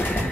Yeah.